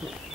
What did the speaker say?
Yeah.